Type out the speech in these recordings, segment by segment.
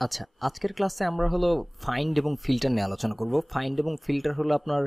আচ্ছা আজকের ক্লাসে আমরা হলো ফাইন্ড এবং ফিল্টার নিয়ে আলোচনা করব। ফাইন্ড এবং ফিল্টার হলো আপনার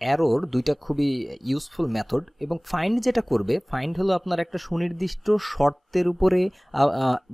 অ্যারোর দুইটা খুবই ইউজফুল মেথড এবং ফাইন্ড যেটা করবে ফাইন্ড হলো আপনার একটা সুনির্দিষ্ট শর্তের উপরে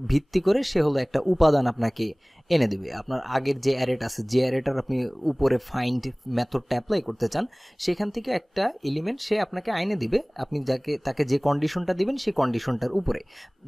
ভিত্তি করে সে হলো একটা উপাদান আপনাকে এনে দেবে। আপনার আগের যে অ্যারেট আছে, যে অ্যারেটার আপনি উপরে ফাইন্ড মেথডটা অ্যাপ্লাই করতে চান, সেখান থেকে একটা এলিমেন্ট সে আপনাকে আইনে দিবে। আপনি যাকে, তাকে যে কন্ডিশনটা দিবেন, সেই কন্ডিশনটার উপরে।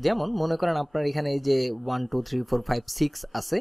যেমন মনে করেন আপনার এখানে যে one two three four five six আছে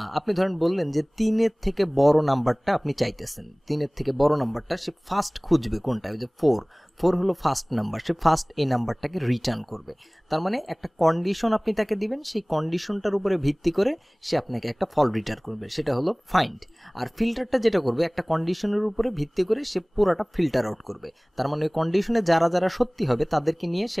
আপনি ধরেন বললেন যে তিনের থেকে বড় নাম্বারটা আপনি চাইতেছেন। তিনের থেকে বড় নাম্বারটা সে ফার্স্ট খুঁজবে কোনটা? ওই যে ফোর ফোর হলো ফার্স্ট নাম্বার সে ফার্স্ট এই নাম্বারটাকে রিটার্ন করবে। তার মানে একটা কন্ডিশন আপনি তাকে দিবেন, সেই কন্ডিশনটার উপরে ভিত্তি করে সে আপনাকে একটা ফল রিটার্ন করবে, সেটা হলো ফাইন্ড আর ফিল্টারটা যেটা করবে, একটা কন্ডিশনের উপরে ভিত্তি করে সে পুরোটা ফিল্টার আউট করবে। তার মানে ওই কন্ডিশনে যারা যারা সত্যি হবে, তাদেরকে নিয়ে সে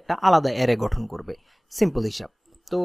একটা আলাদা অ্যারে গঠন করবে। সিম্পল হিসাব। তো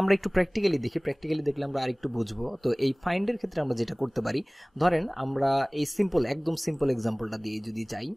আমরা একটু প্র্যাকটিক্যালি দেখি প্র্যাকটিক্যালি দেখলে আমরা আরেকটু বুঝব। তো এই ফাইন্ডের ক্ষেত্রে আমরা যেটা করতে পারি, ধরেন আমরা এই সিম্পল একদম সিম্পল এক্সাম্পলটা দিয়ে যদি যাই।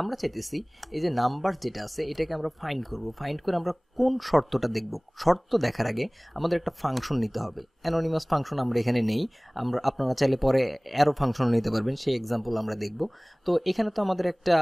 আমরা চাইতেছি এই যে নাম্বার যেটা আছে, এটাকে আমরা ফাইন্ড করব। ফাইন্ড করে আমরা কোন শর্তটা দেখব? শর্ত দেখার আগে আমাদের একটা ফাংশন নিতে হবে। অ্যানোনিমাস ফাংশন আমরা এখানে নেই। আমরা, আপনারা চাইলে পরে অ্যারো ফাংশন নিতে পারবেন। সেই এক্সাম্পল আমরা দেখব। তো এখানে তো আমাদের একটা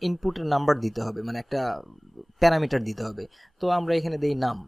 ইনপুটের নাম্বার দিতে হবে। মানে একটা প্যারামিটার দিতে হবে। তো আমরা এখানে দেই নাম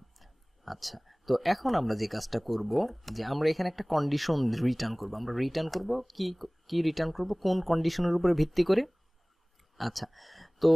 আচ্ছা তো এখন আমরা যে কাজটা করব, যে আমরা এখানে একটা কন্ডিশন রিটার্ন করব। আমরা রিটার্ন করব কি কি রিটার্ন করব? কোন কন্ডিশনের উপরে ভিত্তি করে? আচ্ছা তো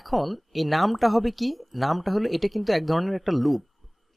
এখন এই নামটা হবে কি? নামটা হলো, এটা কিন্তু এক ধরনের একটা লুপ।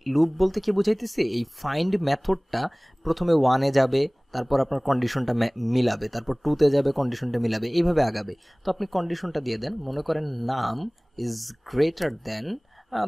লুপ বলতে কি বুঝাইতেছে? এই ফাইন্ড মেথডটা প্রথমে ওয়ানে যাবে, তারপর আপনার কন্ডিশনটা মিলাবে, তারপর টুতে যাবে কন্ডিশনটা মিলাবে, এইভাবে আগাবে। তো আপনি কন্ডিশনটা দিয়ে দেন, মনে করেন নাম ইজ গ্রেটার দেন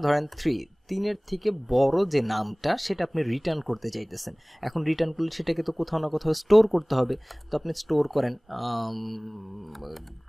ধরেন থ্রি তিনের থেকে বড় যে নামটা, সেটা আপনি রিটার্ন করতে চাইতেছেন। এখন রিটার্ন করলে সেটাকে তো কোথাও না কোথাও স্টোর করতে হবে। তো আপনি স্টোর করেন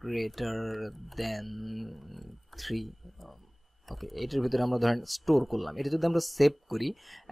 গ্রেটার দেন থ্রি ওকে এটার ভিতরে আমরা ধরেন স্টোর করলাম। এটা যদি আমরা সেভ করি,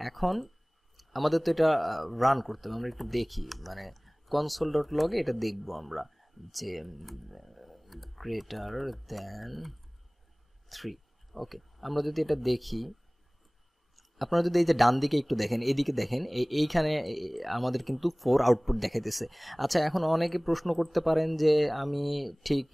এখন আমাদের তো এটা রান করতে হবে। আমরা একটু দেখি মানে কনসোল ডট লগে এটা দেখব আমরা যে গ্রেটার দেন থ্রি ওকে আমরা যদি এটা দেখি আপনারা যদি এই যে ডান দিকে একটু দেখেন, এদিকে দেখেন এইখানে আমাদের কিন্তু ফোর আউটপুট দেখাইতেছে। আচ্ছা এখন অনেকে প্রশ্ন করতে পারেন যে আমি ঠিক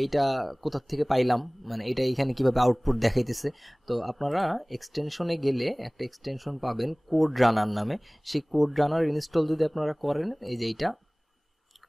এইটা কোথার থেকে পাইলাম? মানে এটা এইখানে কীভাবে আউটপুট দেখাইতেছে? তো আপনারা এক্সটেনশনে গেলে একটা এক্সটেনশন পাবেন কোড রানার নামে। সেই কোড রানার ইনস্টল যদি আপনারা করেন, এই যে এইটা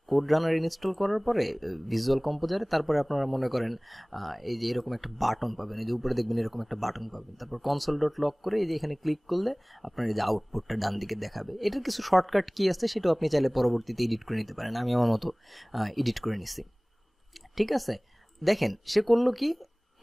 কোড রানার ইনস্টল করার পরে ভিজুয়াল কম্পোজারে তারপরে আপনারা মনে করেন এই যে এরকম একটা বাটন পাবেন, এই যে উপরে দেখবেন এরকম একটা বাটন পাবেন। তারপর কনসোল ডট লক করে এই যে এখানে ক্লিক করলে আপনার এই যে আউটপুটটা ডান দিকে দেখাবে। এটার কিছু শর্টকাট কি আছে, সেটাও আপনি চাইলে পরবর্তীতে এডিট করে নিতে পারেন। আমি আমার মতো এডিট করে নিছি। ঠিক আছে? দেখেন, সে করল কি?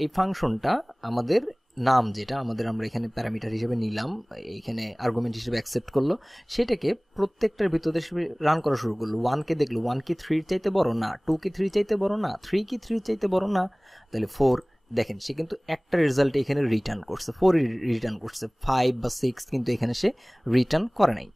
এই ফাংশনটা আমাদের নাম যেটা আমাদের আমরা এখানে প্যারামিটার হিসেবে নিলাম এখানে আর্গুমেন্ট হিসেবে অ্যাকসেপ্ট করল। সেটাকে প্রত্যেকটার ভিতরে রান করা শুরু করল। ওয়ানকে দেখল ওয়ান কি থ্রির চাইতে বড়? না। টু কি থ্রি চাইতে বড়? না। থ্রি কি থ্রির চাইতে বড়? না। তাহলে ফোর দেখেন, সে কিন্তু একটা রেজাল্ট এখানে রিটার্ন করছে। ফোর রিটার্ন করছে। ফাইভ বা সিক্স কিন্তু এখানে সে রিটার্ন করে নাই।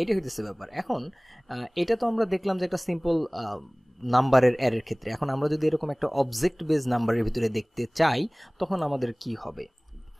এটা হইতেছে ব্যাপার। এখন এটা তো আমরা দেখলাম যে একটা সিম্পল নাম্বারের অ্যারের ক্ষেত্রে। এখন আমরা যদি এরকম একটা অবজেক্ট বেজ নাম্বারের ভিতরে দেখতে চাই, তখন আমাদের কি হবে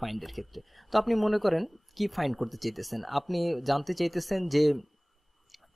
ফাইন্ডের ক্ষেত্রে? তো আপনি মনে করেন, কি ফাইন্ড করতে চাইতেছেন? আপনি জানতে চাইতেছেন যে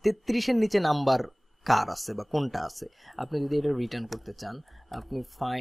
তেত্রিশের নিচে নাম্বার কার আছে বা কোনটা আছে? আপনি যদি এটা রিটার্ন করতে চান, আপনি ফাই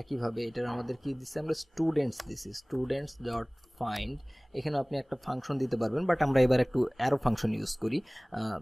একইভাবে এটার আমাদের কি দিচ্ছে আমরা স্টুডেন্টস দিছি স্টুডেন্টস ডট ফাইন্ড এখানে আপনি একটা ফাংশন দিতে পারবেন বাট আমরা এবার একটু অ্যারো ফাংশন ইউজ করি।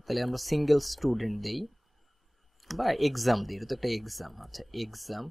তাহলে আমরা সিঙ্গেল স্টুডেন্ট দেই। বা এক্সাম দিই, এটা তো একটা এক্সাম আচ্ছা এক্সাম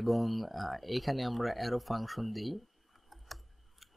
এবং এখানে আমরা অ্যারো ফাংশন দিই,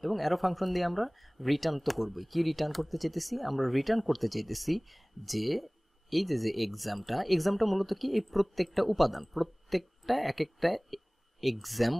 এবং অ্যারো ফাংশন দিয়ে আমরা রিটার্ন তো করবই। কি রিটার্ন করতে চাইতেছি? আমরা রিটার্ন করতে চাইতেছি যে, এই যে যে এক্সামটা এক্সামটা মূলত কি? এই প্রত্যেকটা উপাদান, প্রত্যেকটা এক একটা এক্সাম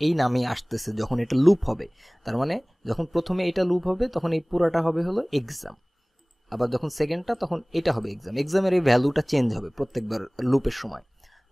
এই নামে আসতেছে, যখন এটা লুপ হবে। তার মানে যখন প্রথমে এটা লুপ হবে, তখন এই পুরাটা হবে হলো এক্সাম আবার যখন সেকেন্ডটা তখন এটা হবে এক্সাম এক্সামের এই ভ্যালুটা চেঞ্জ হবে প্রত্যেকবার লুপের সময়।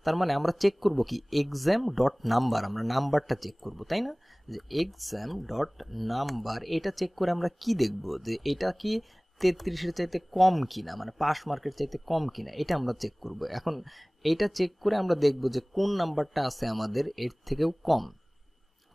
তার মানে আমরা চেক করব কি? এক্সাম ডট নাম্বার আমরা নাম্বারটা চেক করব, তাই না? যে এক্সাম ডট নাম্বার এটা চেক করে আমরা কি দেখব? যে এটা কি তেত্রিশের চাইতে কম কিনা? মানে পাস মার্কের চাইতে কম কিনা? এটা আমরা চেক করব। এখন এটা চেক করে আমরা দেখব যে কোন নাম্বারটা আছে আমাদের, এর থেকেও কম।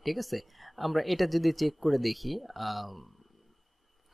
ঠিক আছে? আমরা এটা যদি চেক করে দেখি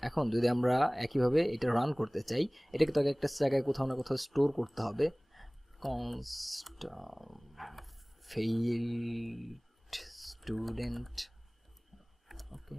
এখন যদি আমরা একইভাবে এটা রান করতে চাই, এটাকে তো আগে একটা জায়গায় কোথাও না কোথাও স্টোর করতে হবে। কনস্ট ফেইল্ড স্টুডেন্ট ওকে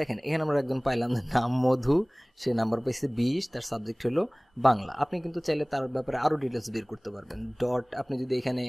দেখেন, এখানে আমরা একজন পাইলাম নাম মধু, সে নাম্বার পাইছে বিশ, তার সাবজেক্ট হলো বাংলা। আপনি কিন্তু চাইলে তার ব্যাপারে আরও ডিটেলস বের করতে পারবেন। ডট আপনি যদি এখানে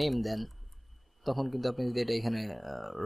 নেম দেন, তখন কিন্তু আপনি যদি এটা এখানে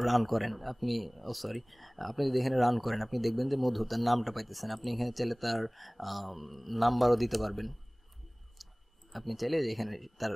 রান করেন, আপনি, ও সরি আপনি যদি এখানে রান করেন, আপনি দেখবেন যে মধু, তার নামটা পাইতেছেন। আপনি এখানে চাইলে তার নাম্বারও দিতে পারবেন। আপনি চাইলে এখানে তার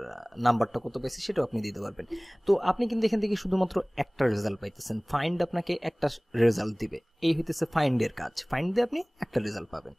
নাম্বারটা কত পাইছে সেটাও আপনি দিতে পারবেন। তো আপনি কিন্তু এখান থেকে শুধুমাত্র একটা রেজাল্ট পাইতেছেন। ফাইন্ড আপনাকে একটা রেজাল্ট দিবে। এই হইতেছে ফাইন্ডের কাজ। ফাইন্ড দিয়ে আপনি একটা রেজাল্ট পাবেন।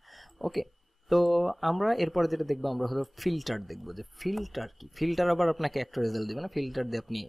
ওকে তো আমরা এরপরে যেটা দেখব, আমরা হলো ফিল্টার দেখব যে ফিল্টার কি? ফিল্টার আবার আপনাকে একটা রেজাল্ট দেবে না। ফিল্টার দিয়ে আপনি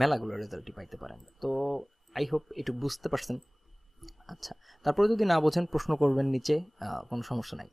মেলাগুলো রেজাল্টই পাইতে পারেন। তো আই হোপ একটু বুঝতে পারছেন। আচ্ছা তারপরে যদি না বোঝেন, প্রশ্ন করবেন নিচে কোনো সমস্যা নাই।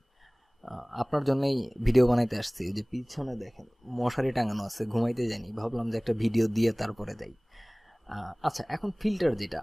আপনার জন্যই ভিডিও বানাইতে আসছি। যে পিছনে দেখেন, মশারি টাঙানো আছে, ঘুমাইতে যাইনি। ভাবলাম যে একটা ভিডিও দিয়ে তারপরে দেয় আচ্ছা এখন ফিল্টার যেটা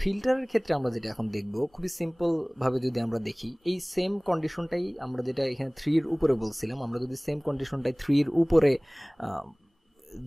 ফিল্টারের ক্ষেত্রে আমরা যেটা এখন দেখব, খুবই সিম্পল ভাবে যদি আমরা দেখি, এই সেম কন্ডিশনটাই আমরা যেটা এখানে থ্রির উপরে বলছিলাম, আমরা যদি সেম কন্ডিশনটাই থ্রির উপরে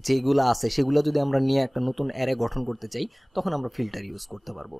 যেগুলো আছে, সেগুলো যদি আমরা নিয়ে একটা নতুন অ্যারে গঠন করতে চাই, তখন আমরা ফিল্টার ইউজ করতে পারব।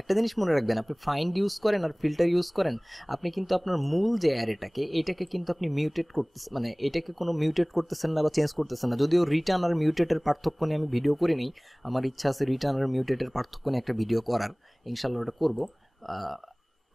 একটা জিনিস মনে রাখবেন, আপনি ফাইন্ড ইউজ করেন আর ফিল্টার ইউজ করেন, আপনি কিন্তু আপনার মূল যে অ্যারেটাকে এটাকে কিন্তু আপনি মিউটেট করতেছেন মানে এটাকে কোনো মিউটেট করতেছেন না বা চেঞ্জ করতেছেন না। যদিও রিটার্ন আর মিউটেটের পার্থক্য নিয়ে আমি ভিডিও করে নিই, আমার ইচ্ছা আছে রিটার্ন আর মিউটেটের পার্থক্য নিয়ে একটা ভিডিও করার ইনশাল্লাহ ওটা করব।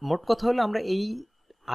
মোট কথা হলো আমরা এই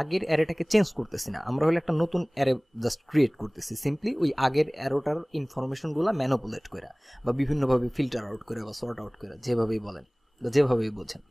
আগের অ্যারেটাকে চেঞ্জ করতেছি না, আমরা হলে একটা নতুন অ্যারে জাস্ট ক্রিয়েট করতেছি। সিম্পলি ওই আগের অ্যারোটার ইনফরমেশনগুলো ম্যানোপুলেট করে বা বিভিন্নভাবে ফিল্টার আউট করে বা সর্ট আউট করে যেভাবেই বলেন। যেভাবেই বোঝেন।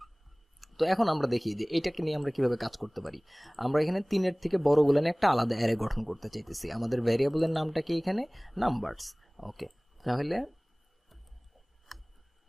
তো এখন আমরা দেখি যে এটাকে নিয়ে আমরা কীভাবে কাজ করতে পারি। আমরা এখানে তিনের থেকে বড়গুলো নিয়ে একটা আলাদা অ্যারে গঠন করতে চাইতেছি। আমাদের ভ্যারিয়েবলের নামটা কি এখানে? নাম্বারস ওকে তাহলে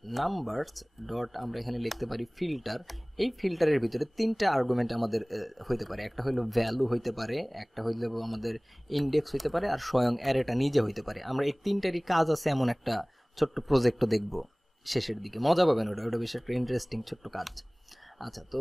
নাম্বারস ডট আমরা এখানে লিখতে পারি ফিল্টার এই ফিল্টারের ভিতরে তিনটা আর্গুমেন্ট আমাদের হইতে পারে। একটা হইল ভ্যালু হইতে পারে, একটা হইলে আমাদের ইন্ডেক্স হইতে পারে, আর স্বয়ং অ্যারেটা নিজে হইতে পারে। আমরা এই তিনটারই কাজ আছে এমন একটা ছোট্ট প্রজেক্টও দেখব। শেষের দিকে। মজা পাবেন ওটা ওটা বেশ একটা ইন্টারেস্টিং ছোট্ট কাজ। আচ্ছা তো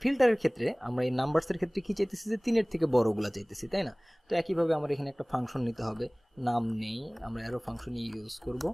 ফিল্টারের ক্ষেত্রে আমরা এই নাম্বারসের ক্ষেত্রে কী চাইতেছি? যে তিনের থেকে বড়গুলো চাইতেছি, তাই না? তো একইভাবে আমরা এখানে একটা ফাংশন নিতে হবে। নাম নেই, আমরা অ্যারো ফাংশন ইউজ করব।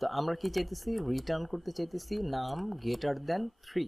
তো আমরা কি চাইতেছি? রিটার্ন করতে চাইতেছি নাম গেটার দেন থ্রি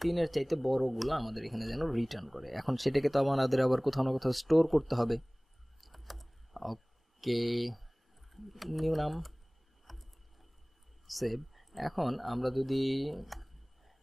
তিনের চাইতে বড়গুলো আমাদের এখানে যেন রিটার্ন করে। এখন সেটাকে তো আমাদের আবার কোথাও না কোথাও স্টোর করতে হবে। ওকে নিউ নাম সেভ এখন আমরা যদি,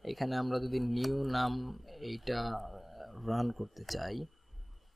এখানে আমরা যদি নিউ নাম এইটা রান করতে চাই,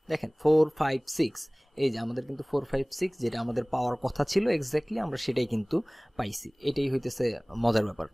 দেখেন ফোর ফাইভ সিক্স এই যে আমাদের কিন্তু ফোর ফাইভ সিক্স যেটা আমাদের পাওয়ার কথা ছিল এক্স্যাক্টলি আমরা সেটাই কিন্তু পাইছি। এটাই হইতেছে মজার ব্যাপার।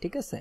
ঠিক আছে?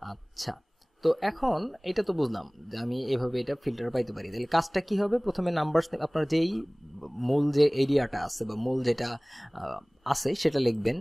আচ্ছা। তো এখন এটা তো বুঝলাম যে আমি এভাবে এটা ফিল্টার পাইতে পারি। তাহলে কাজটা কি হবে? প্রথমে নাম্বার আপনার যেই মূল যে এরিয়াটা আছে বা মূল যেটা আছে সেটা লিখবেন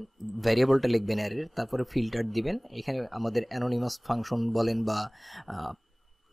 ভ্যারিয়েবলটা লিখবেন এর, তারপরে ফিল্টার দিবেন। এখানে আমাদের অ্যানোনিমাস ফাংশন বলেন বা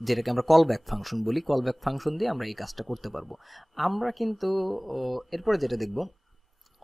যেটাকে আমরা কল ব্যাক ফাংশন বলি কল ব্যাক ফাংশন দিয়ে আমরা এই কাজটা করতে পারব। আমরা কিন্তু এরপরে যেটা দেখব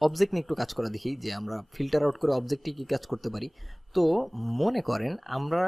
অবজেক্ট নিয়ে একটু কাজ করা দেখি, যে আমরা ফিল্টার আউট করে অবজেক্টে কি কাজ করতে পারি। তো মনে করেন আমরা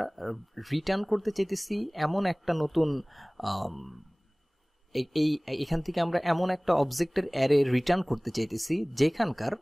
রিটার্ন করতে চাইতেছি এমন একটা নতুন এই এখান থেকে আমরা এমন একটা অবজেক্টের অ্যারে রিটার্ন করতে চাইতেছি, যেখানকার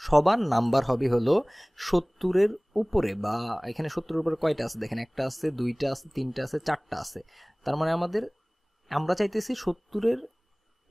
সবার নাম্বার হবে হলো সত্তরের উপরে বা এখানে সত্তরের উপরে কয়টা আছে? দেখেন একটা আছে, দুইটা আছে, তিনটা আছে, চারটা আছে। তার মানে আমাদের, আমরা চাইতেছি সত্তরের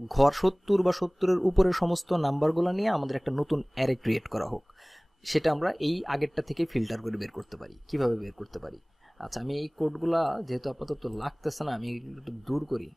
ঘর সত্তর বা সত্তরের উপরের সমস্ত নাম্বারগুলো নিয়ে আমাদের একটা নতুন অ্যারে ক্রিয়েট করা হোক। সেটা আমরা এই আগেরটা থেকে ফিল্টার করে বের করতে পারি। কীভাবে বের করতে পারি? আচ্ছা আমি এই কোডগুলা যেহেতু আপাতত লাগতেছে না, আমি একটু দূর করি।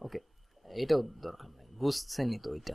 ওকে, এটাও দরকার নেই। বুঝছেনই তো ওইটা।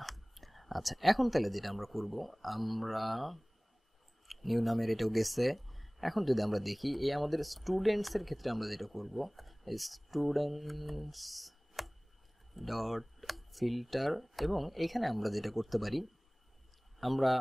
আচ্ছা এখন তাহলে যেটা আমরা করব, আমরা নিউ নামের এটাও গেছে। এখন যদি আমরা দেখি, এই আমাদের স্টুডেন্টসের ক্ষেত্রে আমরা যেটা করব স্টুডেন্টস ডট ফিল্টার এবং এখানে আমরা যেটা করতে পারি, আমরা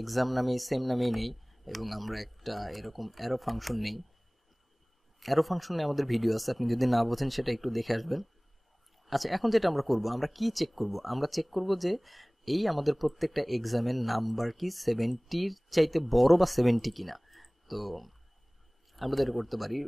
এক্সাম নামে সেম নামেই নেই এবং আমরা একটা এরকম অ্যারো ফাংশন নেই। অ্যারো ফাংশনে আমাদের ভিডিও আছে, আপনি যদি না বোঝেন সেটা একটু দেখে আসবেন। আচ্ছা এখন যেটা আমরা করব, আমরা কি চেক করব? আমরা চেক করব যে এই আমাদের প্রত্যেকটা এক্সামের নাম্বার কি সেভেন্টির চাইতে বড় বা সেভেন্টি কিনা। তো আমরা যেটা করতে পারি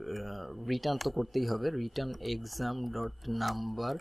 রিটার্ন তো করতেই হবে return exam dot number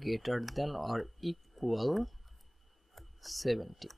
greater than or equal seventy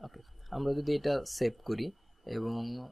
okay আমরা যদি এটা সেভ করি এবং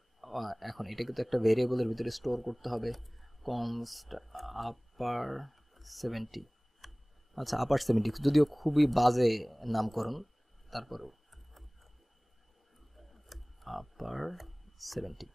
এখন এটাকে তো একটা ভেরিয়েবলের ভিতরে স্টোর করতে হবে কনস্ট আপার সেভেন্টি আচ্ছা আপার সেভেন্টি যদিও খুবই বাজে নামকরণ, তারপরেও। আপার সেভেন্টি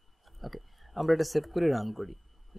ওকে আমরা এটা সেভ করে রান করি।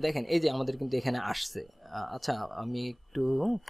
দেখেন, এই যে আমাদের কিন্তু এখানে আসছে। আচ্ছা আমি একটু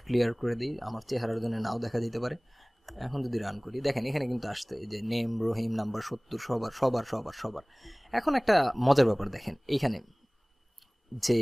ক্লিয়ার করে দিই। আমার চেহারার জন্য নাও দেখা দিতে পারে। এখন যদি রান করি, দেখেন, এখানে কিন্তু আসছে। এই যে নেম রহিম নাম্বার সত্তর, সবার সবার সবার সবার। এখন একটা মজার ব্যাপার দেখেন, এইখানে যে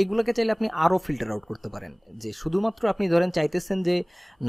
এইগুলোকে চাইলে আপনি আরও ফিল্টার আউট করতে পারেন। যে শুধুমাত্র আপনি ধরেন চাইতেছেন যে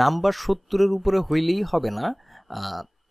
নাম্বার সত্তরের উপরে হইলেই হবে না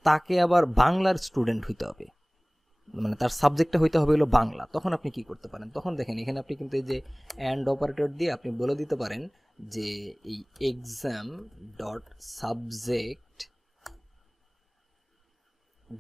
তাকে আবার বাংলার স্টুডেন্ট হইতে হবে। মানে তার সাবজেক্টটা হইতে হবে হলো বাংলা। তখন আপনি কি করতে পারেন? তখন দেখেন, এখানে আপনি কিন্তু এই যে অ্যান্ড অপারেটর দিয়ে আপনি বলে দিতে পারেন যে এই এক্সাম ডট সাবজেক্ট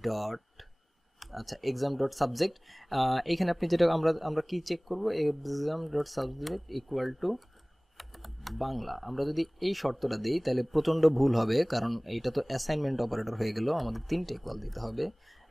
ডট আচ্ছা এক্সাম ডট সাবজেক্ট এখানে আপনি যেটা আমরা আমরা কি চেক করব? Exam dot subject equal to Bangla. আমরা যদি এই শর্তটা দিই, তাহলে প্রচণ্ড ভুল হবে, কারণ এইটা তো অ্যাসাইনমেন্ট অপারেটর হয়ে গেল। আমাদের তিনটে ইকুয়াল দিতে হবে।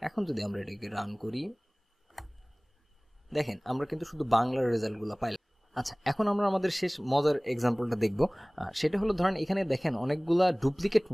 এখন যদি আমরা এটাকে রান করি, দেখেন আমরা কিন্তু শুধু বাংলার রেজাল্টগুলো পাইলাম। আচ্ছা এখন আমরা আমাদের শেষ মজার এক্সাম্পলটা দেখব। সেটা হলো ধরেন এখানে দেখেন অনেকগুলা ডুপ্লিকেট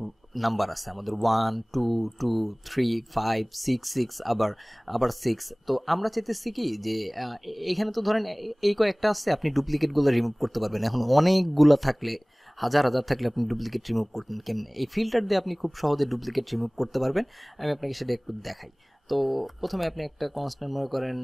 নাম্বার আছে। আমাদের one two two three five six six আবার আবার সিক্স তো আমরা চাইতেছি কি যে এখানে তো ধরেন এই কয়েকটা আছে, আপনি ডুপ্লিকেটগুলো রিমুভ করতে পারবেন। এখন অনেকগুলো থাকলে হাজার হাজার থাকলে আপনি ডুপ্লিকেট রিমুভ করতেন কেমনে? এই ফিল্টার দিয়ে আপনি খুব সহজে ডুপ্লিকেট রিমুভ করতে পারবেন। আমি আপনাকে সেটা একটু দেখাই। তো প্রথমে আপনি একটা কনস্ট্যান্ট মনে করেন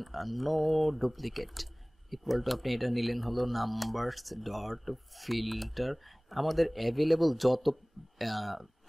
নো ডুপ্লিকেট ইকুয়াল টু আপনি এটা নিলেন হলো নাম্বারস ডট ফিল্টার আমাদের অ্যাভেলেবল যত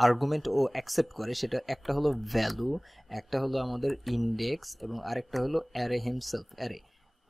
আর্গুমেন্ট ও অ্যাকসেপ্ট করে, সেটা একটা হলো ভ্যালু একটা হলো আমাদের ইন্ডেক্স এবং আরেকটা হলো অ্যারে হিমসেলফ অ্যারে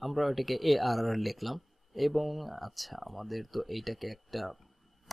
আমরা ওটাকে এ আর আর লিখলাম এবং আচ্ছা আমাদের তো এইটাকে একটা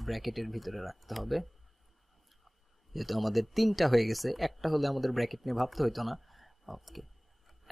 ব্র্যাকেটের ভিতরে রাখতে হবে। যেহেতু আমাদের তিনটা হয়ে গেছে, একটা হলে আমাদের ব্র্যাকেট নিয়ে ভাবতে হইতো না। ওকে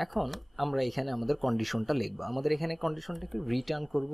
এখন আমরা এখানে আমাদের কন্ডিশনটা লিখব। আমাদের এখানে কন্ডিশনটাকে রিটার্ন করব।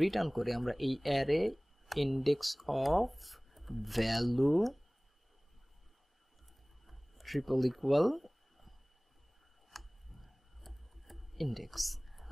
রিটার্ন করে আমরা এই array index of value triple equal index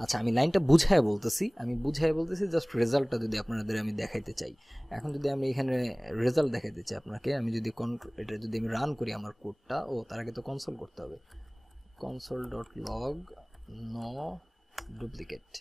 আচ্ছা আমি লাইনটা বুঝায় বলতেছি। আমি বুঝায় বলতেছি জাস্ট রেজাল্টটা যদি আপনাদের আমি দেখাইতে চাই। এখন যদি আমি এখানে রেজাল্ট দেখাইতে চাই আপনাকে, আমি যদি এটা যদি আমি রান করি আমার কোডটা ও, তার আগে তো কনসোল করতে হবে। Console dot log no duplicate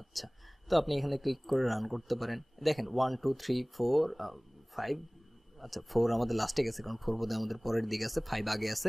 আচ্ছা তো আপনি এখানে ক্লিক করে রান করতে পারেন। দেখেন one two three four five আচ্ছা ফোর আমাদের লাস্টে গেছে, কারণ ফোর বোধহয় আমাদের পরের দিকে আছে ফাইভ আগে আছে।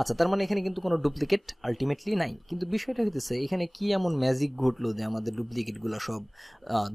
আচ্ছা তার মানে এখানে কিন্তু কোনো ডুপ্লিকেট আলটিমেটলি নাই। কিন্তু বিষয়টা হইতেছে, এখানে কি এমন ম্যাজিক ঘটলো যে আমাদের ডুপ্লিকেটগুলো সব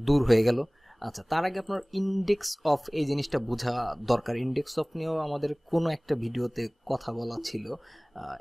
দূর হয়ে গেল? আচ্ছা তার আগে আপনার ইন্ডেক্স অফ এই জিনিসটা বোঝা দরকার। ইন্ডেক্স অফ নিয়েও আমাদের কোনো একটা ভিডিওতে কথা বলা ছিল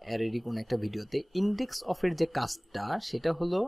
অ্যারেরই কোনো একটা ভিডিওতে। ইন্ডেক্স অফের যে কাজটা, সেটা হলো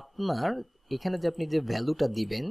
আপনার এখানে যে আপনি যে ভ্যালুটা দিবেন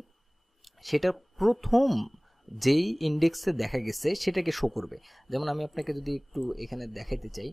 সেটা প্রথম যেই ইন্ডেক্সে দেখা গেছে, সেটাকে শো করবে। যেমন আমি আপনাকে যদি একটু এখানে দেখাইতে চাই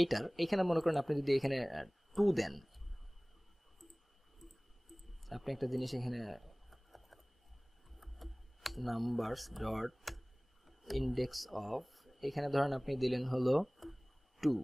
এইটার, এখানে মনে করেন আপনি যদি এখানে টু দেন, আপনি একটা জিনিস এখানে নাম্বারস ডট ইন্ডেক্স অফ এখানে ধরেন আপনি দিলেন হলো টু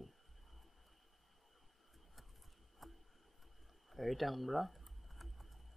এটা আমরা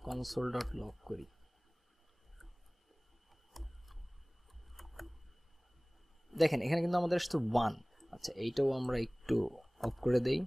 কনসোল ডট লক করি। দেখেন, এখানে কিন্তু আমাদের আসছে ওয়ান আচ্ছা এইটাও আমরা একটু অফ করে দেই।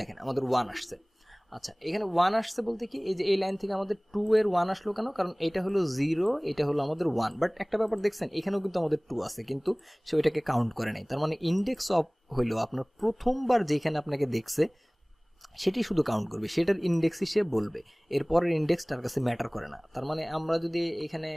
দেখেন, আমাদের ওয়ান আসছে। আচ্ছা এখানে ওয়ান আসছে বলতে কি, এই যে এই লাইন থেকে আমাদের টু এর ওয়ান আসলো কেন? কারণ এটা হলো জিরো এটা হলো আমাদের ওয়ান বাট একটা ব্যাপার দেখছেন, এখানেও কিন্তু আমাদের টু আছে, কিন্তু সে ওইটাকে কাউন্ট করে নাই। তার মানে ইন্ডেক্স অফ হইল আপনার প্রথমবার যেখানে আপনাকে দেখছে, সেটি শুধু কাউন্ট করবে। সেটার ইন্ডেক্সই সে বলবে। এরপরের ইন্ডেক্স তার কাছে ম্যাটার করে না। তার মানে আমরা যদি এখানে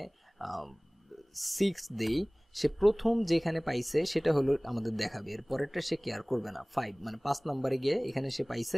সিক্স দেই সে প্রথম যেখানে পাইছে সেটা হলো আমাদের দেখাবে। এর পরেরটা সে কেয়ার করবে না। ফাইভ মানে পাঁচ নাম্বারে গিয়ে এখানে সে পাইছে।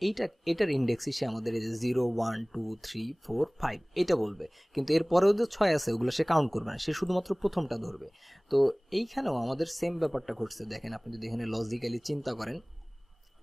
এইটা, এটার ইন্ডেক্সই সে আমাদের এই যে zero one two three four five এটা বলবে। কিন্তু এর পরেও যে ছয় আছে, ওগুলো সে কাউন্ট করবে না। সে শুধুমাত্র প্রথমটা ধরবে। তো এইখানেও আমাদের সেম ব্যাপারটা ঘটছে। দেখেন আপনি যদি এখানে লজিক্যালি চিন্তা করেন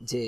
যে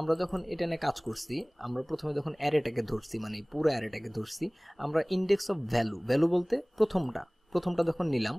আমরা যখন এটা নিয়ে কাজ করছি, আমরা প্রথমে যখন অ্যারেটাকে ধরছি মানে পুরো অ্যারেটাকে ধরছি, আমরা ইন্ডেক্স অফ ভ্যালু ভ্যালু বলতে প্রথমটা। প্রথমটা যখন নিলাম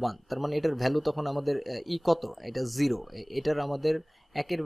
ওয়ান তার মানে এটার ভ্যালু তখন আমাদের ই কত? এটা জিরো এটার আমাদের একের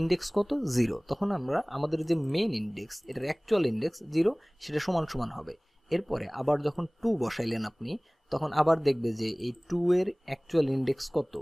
ইন্ডেক্স কত? জিরো তখন আমরা, আমাদের যে মেইন ইন্ডেক্স এটার অ্যাকচুয়াল ইন্ডেক্স জিরো সেটা সমান সমান হবে। এরপরে আবার যখন টু বসাইলেন আপনি, তখন আবার দেখবে যে এই টু এর অ্যাকচুয়াল ইন্ডেক্স কত?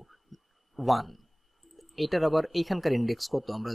ওয়ান এটার আবার এইখানকার ইন্ডেক্স কত? আমরা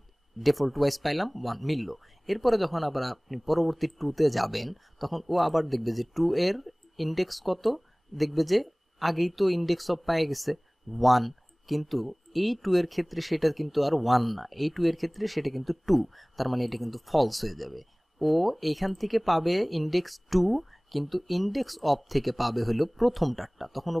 ডিফল্ট ওয়াইজ পাইলাম ওয়ান মিললো। এরপরে যখন আবার আপনি পরবর্তী টুতে যাবেন, তখন ও আবার দেখবে যে টু এর ইন্ডেক্স কত? দেখবে যে আগেই তো ইন্ডেক্স অফ পায়ে গেছে ওয়ান কিন্তু এই টু এর ক্ষেত্রে সেটা কিন্তু আর ওয়ান না। এই টু এর ক্ষেত্রে সেটা কিন্তু টু তার মানে এটা কিন্তু ফলস হয়ে যাবে। ও এইখান থেকে পাবে ইন্ডেক্স টু কিন্তু ইন্ডেক্স অফ থেকে পাবে হলো প্রথমটারটা তখন ও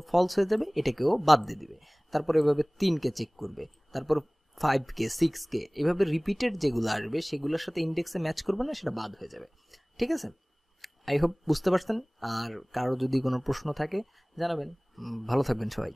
ফলস হয়ে যাবে এটাকেও বাদ দিয়ে দিবে। তারপর এভাবে তিনকে চেক করবে। তারপর ফাইভকে সিক্সকে এভাবে রিপিটেড যেগুলো আসবে, সেগুলোর সাথে ইন্ডেক্সে ম্যাচ করবে না, সেটা বাদ হয়ে যাবে। ঠিক আছে? আই হোপ বুঝতে পারছেন। আর কারও যদি কোনো প্রশ্ন থাকে জানাবেন। ভালো থাকবেন সবাই।